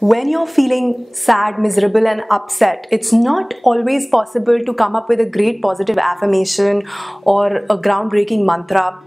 when you're feeling sad, miserable, and upset, it's not always possible to come up with a great positive affirmation or a groundbreaking mantra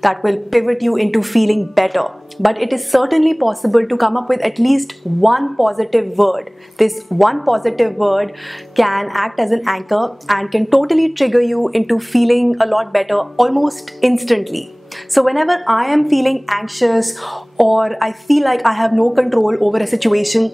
that will pivot you into feeling better. But it is certainly possible to come up with at least one positive word. This one positive word can act as an anchor and can totally trigger you into feeling a lot better almost instantly. So, whenever I am feeling anxious or I feel like I have no control over a situation,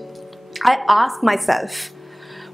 I ask myself,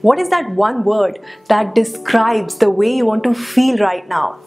what is that one word that describes the way you want to feel right now?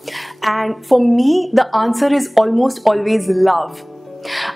And for me, the answer is almost always love.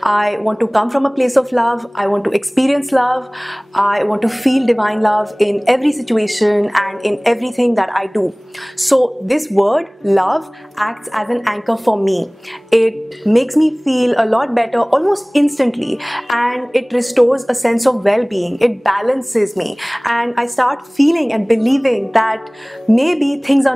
I want to come from a place of love. I want to experience love. I want to feel divine love in every situation and in everything that I do. So, this word, love, acts as an anchor for me. It makes me feel a lot better almost instantly and it restores a sense of well being. It balances me and I start feeling and believing that maybe things are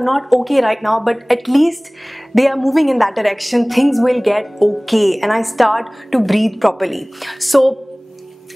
not okay right now, but at least they are moving in that direction. Things will get okay and I start to breathe properly. So,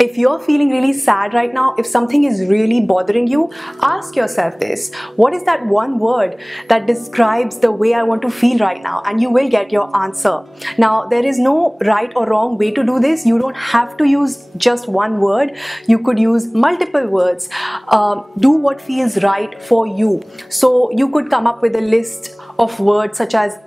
if you're feeling really sad right now, if something is really bothering you, ask yourself this What is that one word that describes the way I want to feel right now? And you will get your answer. Now, there is no right or wrong way to do this. You don't have to use just one word, you could use multiple words. Um, do what feels right for you. So, you could come up with a list of words such as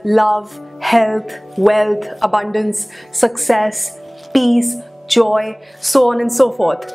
love, health, wealth, abundance, success, peace joy, so on and so forth.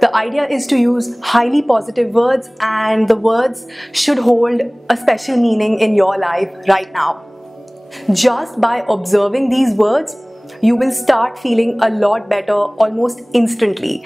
The idea is to use highly positive words, and the words should hold a special meaning in your life right now. Just by observing these words, you will start feeling a lot better almost instantly.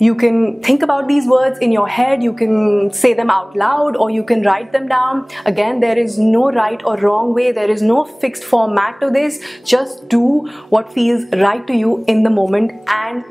You can think about these words in your head, you can say them out loud, or you can write them down. Again, there is no right or wrong way, there is no fixed format to this. Just do what feels right to you in the moment, and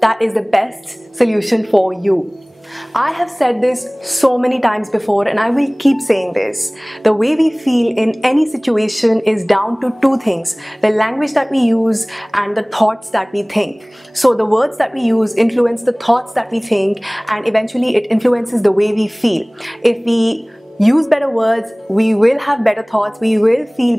that is the best solution for you. I have said this so many times before, and I will keep saying this. The way we feel in any situation is down to two things the language that we use and the thoughts that we think. So, the words that we use influence the thoughts that we think, and eventually, it influences the way we feel. If we use better words, we will have better thoughts, we will feel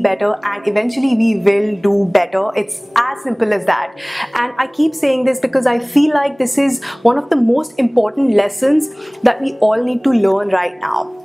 better, and eventually we will do better. It's as simple as that. And I keep saying this because I feel like this is one of the most important lessons that we all need to learn right now.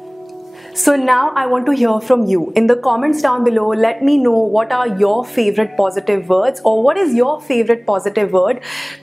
So now I want to hear from you. In the comments down below, let me know what are your favorite positive words or what is your favorite positive word.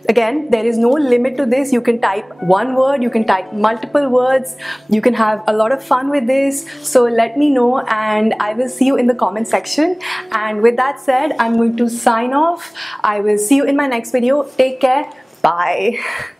Again, there is no limit to this. You can type one word, you can type multiple words, you can have a lot of fun with this. So let me know and I will see you in the comment section. And with that said, I'm going to sign off. I will see you in my next video. Take care. Bye.